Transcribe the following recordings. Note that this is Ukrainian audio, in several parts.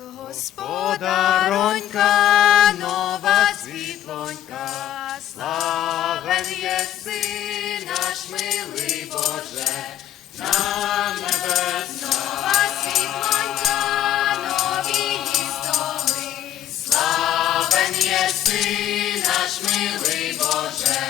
Господаронька, нова світлонька, славен єси наш милий Боже, на небес. Нова світлонька, нові столи, славен єси наш милий Боже,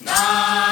на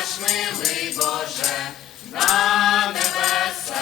наш милий Боже, на небеса.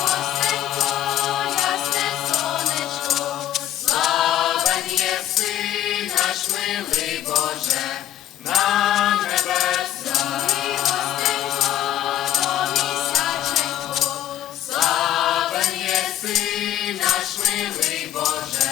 Гостенько, ясне сонечко, славен єси наш милий Боже, на небеса. Гостенько, місяченько, славен єси наш милий Боже,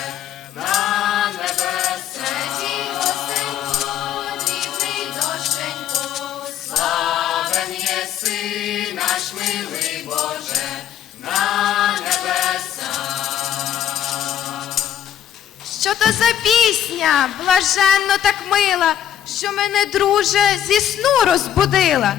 то за пісня, блаженно так мила, що мене, друже, зі сну розбудила.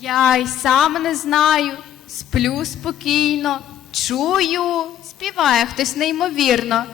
Я й сам не знаю, сплю спокійно, чую, співає хтось неймовірно.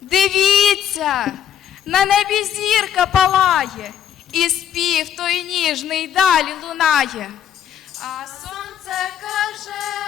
Дивіться, на небі зірка палає, і спів той ніжний далі лунає. А сонце каже,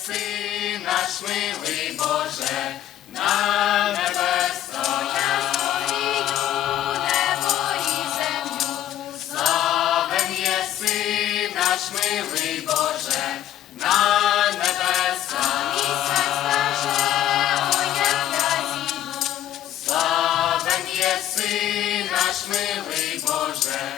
Славен єси наш милий Боже, на небеса.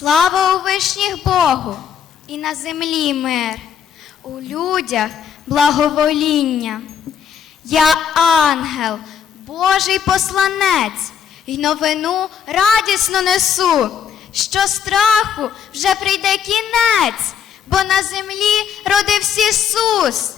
Слава у вишніх Богу і на землі мир, у людях благовоління. Я ангел, Божий посланець, й новину радісно несу, що страху вже прийде кінець, бо на землі родився Ісус.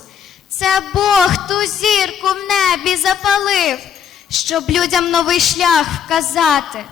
Це Бог ту зірку в небі запалив, щоб людям новий шлях вказати.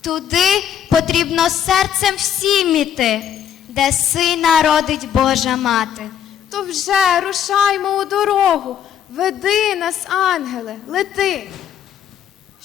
Туди потрібно серцем всім іти, де сина родить Божа мати. То вже рушаймо у дорогу, веди нас, ангеле, лети.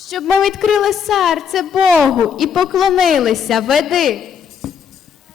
Щоб ми відкрили серце Богу і поклонилися, веди.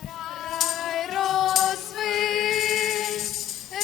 Рай розвився,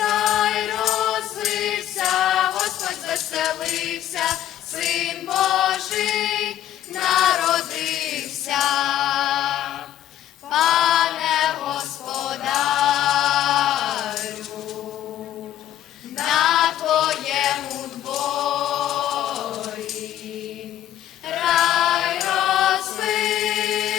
рай розвився, Господь веселився, Син Божий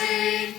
Божий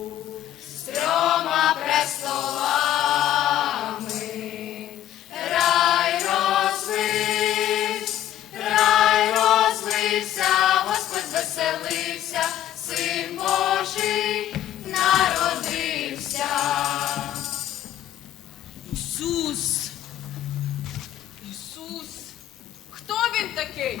такий?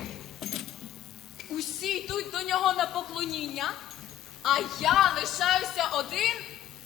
Усі йдуть до нього на поклоніння, а я лишаюся один,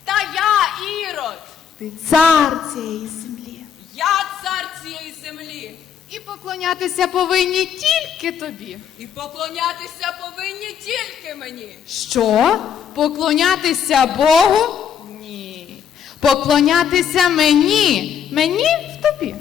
та я ірод. Ти цар цієї землі. Я цар цієї землі. І поклонятися повинні тільки тобі. І поклонятися повинні тільки мені. Що? Поклонятися Богу? Ні. Поклонятися мені. Мені в тобі.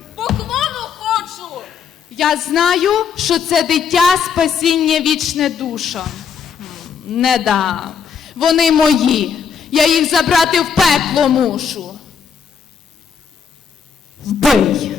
Я знаю, що це дитя спасіння вічне душам. М, Не дам. Вони мої. Я їх забрати в пекло мушу. Вбий.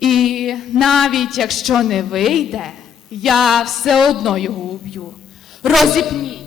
І навіть якщо не вийде, я все одно його уб'ю. Розіпніть.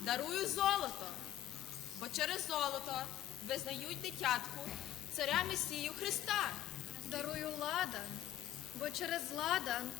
Дарую золото, бо через золото визнають дитятку царя Месію Христа. Дарую ладан, бо через ладан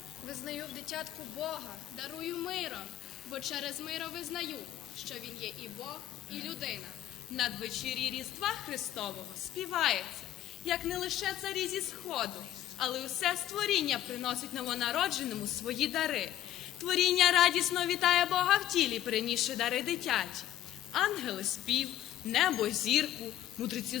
визнаю в дитятку Бога. Дарую миро, бо через миро визнаю, що він є і Бог, і людина. Надвечір'ї Різдва Христового співається, як не лише царі зі сходу, але усе створіння приносить новонародженому свої дари. Творіння радісно вітає Бога в тілі, принісши дари дитячі. Ангели спів, небо зірку, мудреці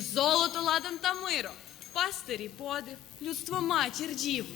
золото, ладан та миро, пастирі подив, людство матір діву.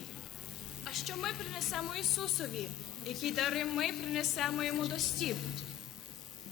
А що ми принесемо Ісусові? Які дари ми принесемо йому до стіп?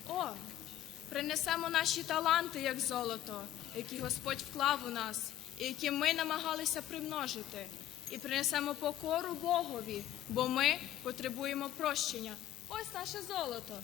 О, принесемо наші таланти, як золото, які Господь вклав у нас, і які ми намагалися примножити. І принесемо покору Богові, бо ми потребуємо прощення. Ось наше золото.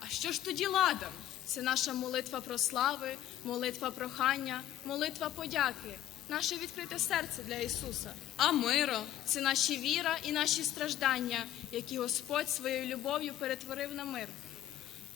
А що ж тоді ладан? Це наша молитва про слави, молитва прохання, молитва подяки, наше відкрите серце для Ісуса. А миро? Це наші віра і наші страждання, які Господь своєю любов'ю перетворив на мир.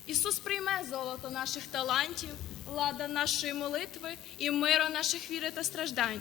Ісус прийме золото наших талантів, лада нашої молитви і миро наших віри та страждань.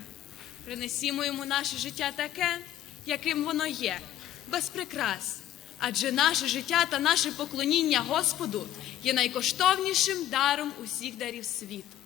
Принесімо йому наше життя таке, яким воно є, без прикрас. Адже наше життя та наше поклоніння Господу є найкоштовнішим даром усіх дарів світу.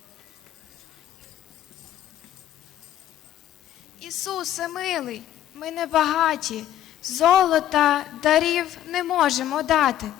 Ісусе милий, ми не багаті, золота, дарів не можемо дати.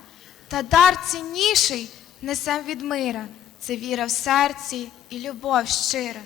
Та дар цінніший несем від мира. Це віра в серці і любов щира.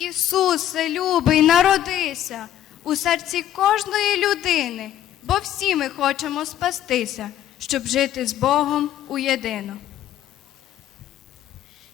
Ісусе, любий, народися у серці кожної людини, бо всі ми хочемо спастися, щоб жити з Богом уєдино.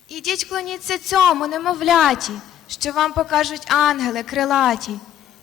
Ідіть клоніться цьому немовляті, що вам покажуть ангели крилаті.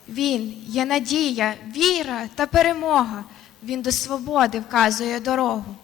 Він є надія, віра та перемога. Він до свободи вказує дорогу.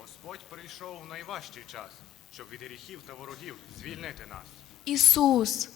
Господь прийшов в найважчий час, щоб від гріхів та ворогів звільнити нас. Ісус,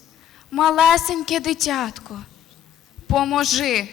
малесеньке дитятко. Поможи,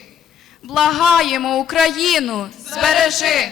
благаємо Україну, збережи.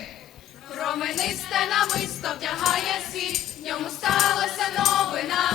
Променисте намисто вдягає світ, в ньому сталася новина.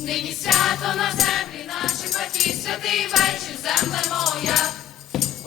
Нині свято на землі наших батьків, святий вечір, земле моя.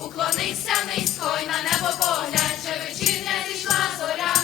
Уклонися низько й на небо поглянь, ще вечірня зійшла зоря.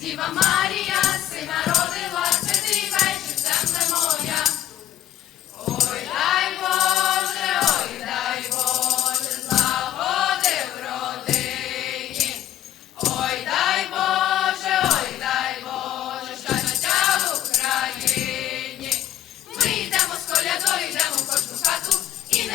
Діва Марія, сина родила, святий вечір,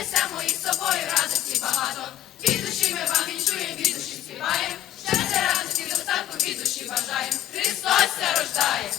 несемо із собою радості багато. Від душі ми вам віншуємо, від душі співаємо. Щастя, радості, достатку від душі бажаємо. Христос рождає.